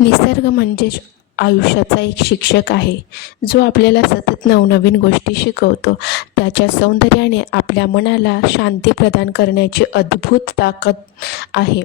निसर्ग म्हणजेच आयुष्याचा एक शिक्षक आहे जो आपल्याला सतत नवनवीन गोष्टी शिकवतो. त्याच्या सौंदर्याने आपल्या मनाला शांती प्रदान करण्याची अद्भुत ताकद आहे.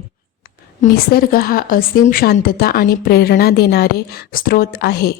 निसर्ग हा असीम शांतता आणि प्रेरणा देणारे स्रोत आहे.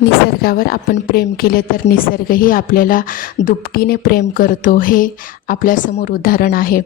निसर्गावर आपण प्रेम केले तर निसर्गही आपल्याला दुपटीने प्रेम करतो हे आपल्यासमोर उदाहरण आहे.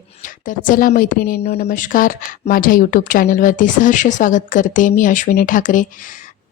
तर चला मैत्रिणींनो नमस्कार. माझ्या यूट्यूब चॅनलवरती सहर्ष स्वागत करते मी अश्विनी ठाकरे.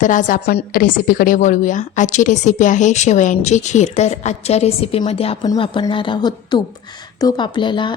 तर आज आपण रेसिपीकडे वळूया. आजची रेसिपी आहे शेवयांची खीर. तर आजच्या रेसिपीमध्ये आपण वापरणार आहोत तूप. तूप आपल्याला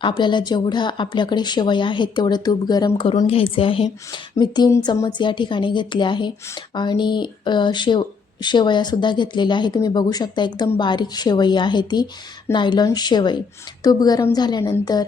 आपल्याला जेवढं आपल्याकडे शेवया आहेत तेवढं तूप गरम करून घ्यायचे आहे. मी तीन चम्मच या ठिकाणी घेतले आहे. आणि शेव शेवयासुद्धा घेतलेल्या आहे तुम्ही बघू शकता एकदम बारीक शेवई आहे ती. नायलॉन शेवई. तूप गरम झाल्यानंतर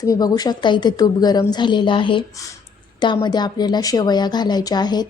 तुम्ही बघू शकता इथे तूप गरम झालेलं आहे. त्यामध्ये आपल्याला शेवया घालायच्या आहेत.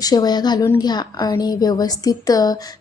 शेवया घालून घ्या आणि व्यवस्थित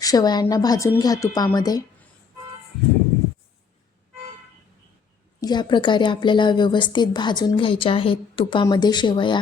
शेवयांना भाजून घ्या तुपामध्ये. या प्रकारे आपल्याला व्यवस्थित भाजून घ्यायच्या आहेत तुपामध्ये शेवया.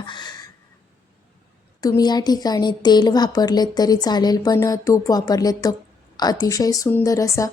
तुम्ही या ठिकाणी तेल वापरलेत तरी चालेल पण तूप वापरलेत तर अतिशय सुंदर असा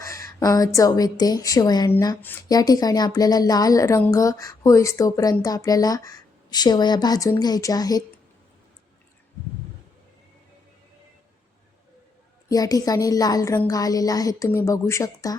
चव येते शेवयांना. या ठिकाणी आपल्याला लाल रंग होईस तोपर्यंत आपल्याला शेवया भाजून घ्यायच्या आहेत. या ठिकाणी लाल रंग आलेला आहे तुम्ही बघू शकता.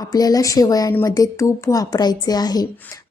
आपल्याला शेवयांमध्ये तूप वापरायचे आहे.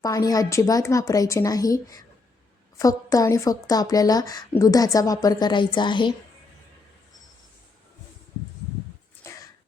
पाणी अजिबात वापरायचे नाही. फक्त आणि फक्त आपल्याला दुधाचा वापर करायचा आहे.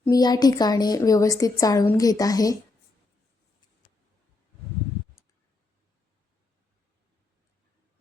मी या ठिकाणी व्यवस्थित चाळून घेत आहे.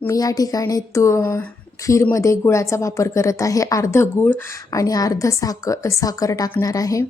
मी या ठिकाणी तू खीरमध्ये गुळाचा वापर करत आहे. अर्ध गूळ आणि अर्ध साखर साखर टाकणार आहे.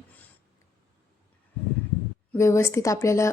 व्यवस्थित आपल्याला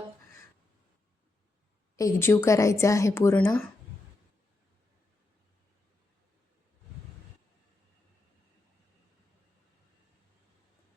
एकजीव करायचं आहे पूर्ण.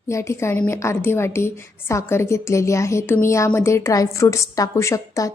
या ठिकाणी मी अर्धी वाटी साखर घेतलेली आहे. तुम्ही यामध्ये ड्रायफ्रूट्स टाकू शकतात.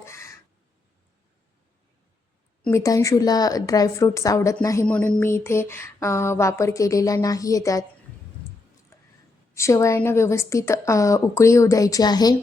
मितांशूला ड्रायफ्रूट्स आवडत नाही म्हणून मी इथे वापर केलेला नाही आहे त्यात. शेवयांना व्यवस्थित उकळी येऊ द्यायची आहे.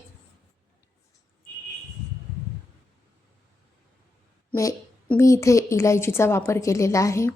मे मी इथे इलायचीचा वापर केलेला आहे.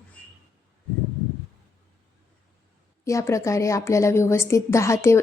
या प्रकारे आपल्याला व्यवस्थित दहा ते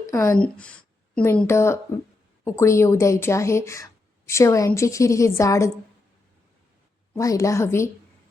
मिनटं उकळी येऊ द्यायची आहे. शेवयांची खीर ही जाड व्हायला हवी.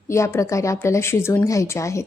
या प्रकारे आपल्याला शिजवून घ्यायचे आहेत.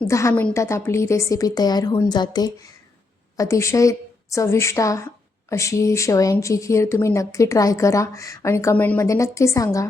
दहा मिनटात आपली रेसिपी तयार होऊन जाते. अतिशय चविष्ट अशी शेवयांची खीर तुम्ही नक्की ट्राय करा आणि कमेंटमध्ये नक्की सांगा.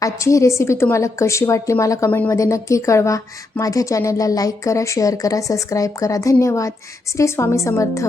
आजची ही रेसिपी तुम्हाला कशी वाटली मला कमेंटमध्ये नक्की कळवा. माझ्या चॅनलला लाईक करा शेअर करा सबस्क्राईब करा. धन्यवाद. श्री स्वामी समर्थ.